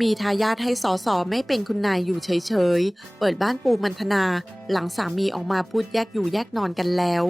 มีทายาทให้สอสอไม่เป็นคุณนายอยู่เฉยๆ เปิดบ้านปูมันธนา หลังสามีออกมาพูดแยกอยู่แยกนอนกันแล้ว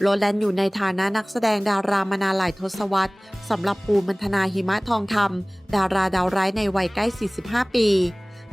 โรแลนด์อยู่ในฐานะนักแสดงดารามานานหลายทศวรรษสำหรับปูมันธนาหิมะทองคำดาราดาวร้ายในวัยใกล้ 45 ปี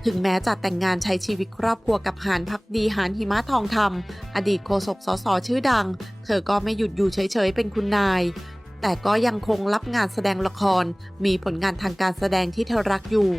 ถึงแม้จะแต่งงานใช้ชีวิตครอบครัวกับหานพักดีหานหิมะทองคำอดีตโฆษกสสชื่อดัง เธอก็ไม่หยุดอยู่เฉยๆเป็นคุณนาย แต่ก็ยังคงรับงานแสดงละคร มีผลงานทางการแสดงที่เธอรักอยู่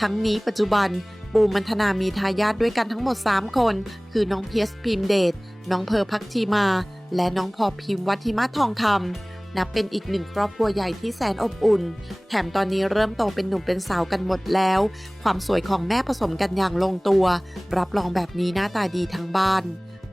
ทั้งนี้ปัจจุบันปูมันธนามีทายาทด้วยกันทั้งหมด 3 คน คือน้องเพียสพิมเดช น้องเพอพักชีมา และน้องพอพิมพ์วัทิมาทองคำ นับเป็นอีกหนึ่งครอบครัวใหญ่ที่แสนอบอุ่น แถมตอนนี้เริ่มโตเป็นหนุ่มเป็นสาวกันหมดแล้ว ความสวยของแม่ผสมกันอย่างลงตัว รับรองแบบนี้หน้าตาดีทั้งบ้าน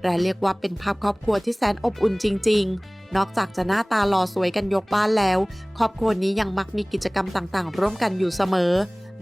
และเรียกว่าเป็นภาพครอบครัวที่แสนอบอุ่นจริง ๆนอกจากจะหน้าตาหล่อสวยกันยกบ้านแล้ว ครอบครัวนี้ยังมักมีกิจกรรมต่างๆ ร่วมกันอยู่เสมอ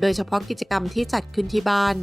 โดยเฉพาะกิจกรรมที่จัดขึ้นที่บ้าน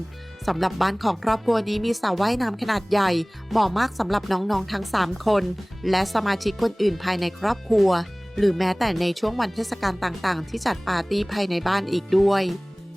สำหรับบ้านของครอบครัวนี้มีสระว่ายน้ำขนาดใหญ่เหมาะมากสำหรับน้องๆทั้ง 3 คน และสมาชิกคนอื่นภายในครอบครัว หรือแม้แต่ในช่วงวันเทศกาลต่างๆ ที่จัดปาร์ตี้ภายในบ้านอีกด้วย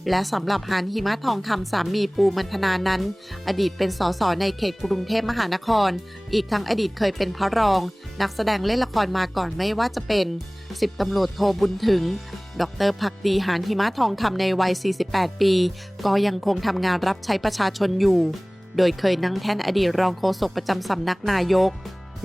และสำหรับหานหิมะทองคำสามีปูมันธนานั้น อดีตเป็นสสในเขตกรุงเทพมหานคร อีกทั้งอดีตเคยเป็นพระรอง นักแสดงเล่นละครมาก่อนไม่ว่าจะเป็นสิบตำรวจโทบุญถึง ดรพักดีหานหิมะทองคำในวัย 48 ปี ก็ยังคงทำงานรับใช้ประชาชนอยู่ โดยเคยนั่งแท่นอดีตรองโฆษกประจำสำนักนายก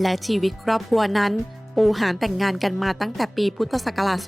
และชีวิตครอบครัวนั้นปูหานแต่งงานกันมาตั้งแต่ปีพุทธศักราช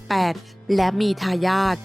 2548 และมีทายาท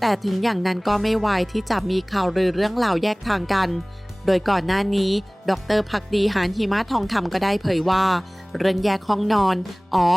แต่ถึงอย่างนั้นก็ไม่ไวที่จะมีข่าวลือเรื่องราวแยกทางกัน โดยก่อนหน้านี้ ดรพักดีหานหิมะทองคำก็ได้เผยว่า เรื่องแยกห้องนอน อ๋อ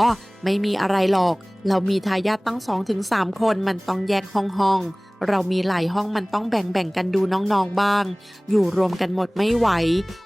ไม่มีอะไรหรอก เรามีทายาทตั้ง2-3คนมันต้องแยกห้องห้องเรามีหลายห้องมันต้องแบ่งแบ่งๆกันดูน้องๆบ้าง อยู่รวมกันหมดไม่ไหว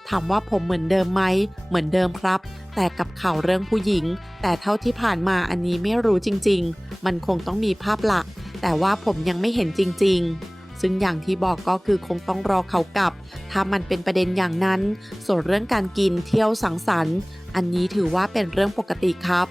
ถามว่าผมเหมือนเดิมไหม เหมือนเดิมครับ แต่กับข่าวเรื่องผู้หญิง แต่เท่าที่ผ่านมาอันนี้ไม่รู้จริงๆ มันคงต้องมีภาพหลัก แต่ว่าผมยังไม่เห็นจริง ๆ ซึ่งอย่างที่บอกก็คือคงต้องรอเขากลับ ถ้ามันเป็นประเด็นอย่างนั้น ส่วนเรื่องการกินเที่ยวสังสรรค์ อันนี้ถือว่าเป็นเรื่องปกติครับ